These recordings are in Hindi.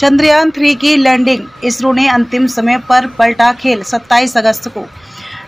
चंद्रयान थ्री की लैंडिंग, इसरो ने अंतिम समय पर पलटा खेल 27 अगस्त को।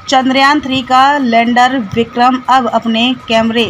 चंद्रयान थ्री का लैंडर विक्रम अब अपने कैमरे,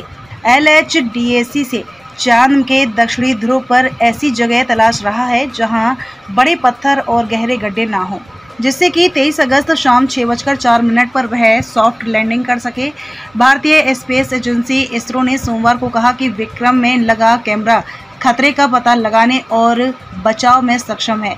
एलएचडीएसी से। चाँद के दक्षिणी ध्रुव पर ऐसी जगह तलाश रहा है जहाँ बड़े पत्थर और गहरे गड्ढे ना हों, जिससे कि 23 अगस्त शाम छः बजकर चार मिनट पर वह सॉफ्ट लैंडिंग कर सके। भारतीय स्पेस एजेंसी इसरो ने सोमवार को कहा कि विक्रम में लगा कैमरा खतरे का पता लगाने और बचाव में सक्षम है।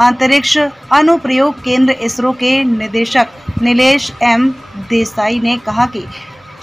अंतरिक्ष अनुप्रयोग केंद्र इसरो के निदेशक नीलेश एम देसाई ने कहा कि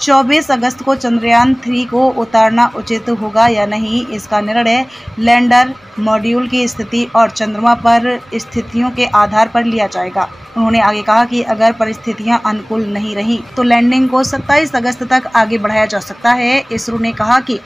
24 अगस्त को चंद्रयान थ्री को उतारना उचित होगा या नहीं, इसका निर्णय लैंडर मॉड्यूल की स्थिति और चंद्रमा पर स्थितियों के आधार पर लिया जाएगा। उन्होंने आगे कहा कि अगर परिस्थितियाँ अनुकूल नहीं रही तो लैंडिंग को 27 अगस्त तक आगे बढ़ाया जा सकता है। इसरो ने कहा कि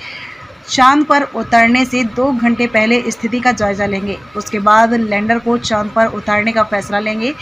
चाँद पर उतरने से दो घंटे पहले स्थिति का जायजा लेंगे। उसके बाद लैंडर को चाँद पर उतारने का फैसला लेंगे।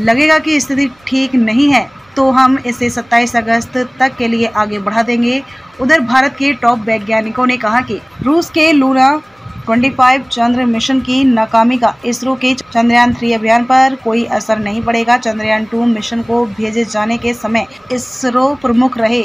लगेगा कि स्थिति ठीक नहीं है तो हम इसे 27 अगस्त तक के लिए आगे बढ़ा देंगे। उधर भारत के टॉप वैज्ञानिकों ने कहा कि रूस के लूना 25 चंद्र मिशन की नाकामी का इसरो के चंद्रयान थ्री अभियान पर कोई असर नहीं पड़ेगा। चंद्रयान टू मिशन को भेजे जाने के समय इसरो प्रमुख रहे।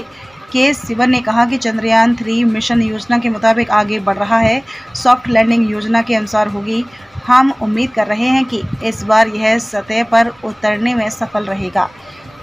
के सिवन ने कहा कि चंद्रयान थ्री मिशन योजना के मुताबिक आगे बढ़ रहा है। सॉफ्ट लैंडिंग योजना के अनुसार होगी। हम उम्मीद कर रहे हैं कि इस बार यह सतह पर उतरने में सफल रहेगा।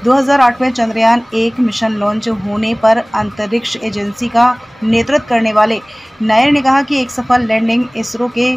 2008 में चंद्रयान एक मिशन लॉन्च होने पर अंतरिक्ष एजेंसी का नेतृत्व करने वाले नायर ने कहा कि एक सफल लैंडिंग इसरो के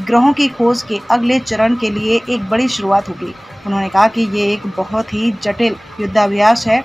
ग्रहों की खोज के अगले चरण के लिए एक बड़ी शुरुआत होगी। उन्होंने कहा कि ये एक बहुत ही जटिल युद्धाभ्यास है।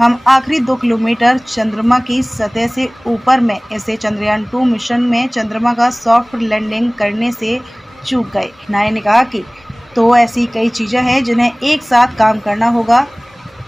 हम आखिरी दो किलोमीटर चंद्रमा की सतह से ऊपर में इसे चंद्रयान टू मिशन में चंद्रमा का सॉफ्ट लैंडिंग करने से चूक गए। नाय ने कहा कि तो ऐसी कई चीज़ें हैं जिन्हें एक साथ काम करना होगा।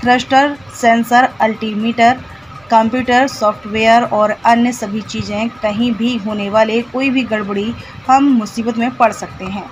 Thruster, sensor, altimeter, computer, software और अन्य सभी चीज़ें कहीं भी होने वाले कोई भी गड़बड़ी हम मुसीबत में पड़ सकते हैं।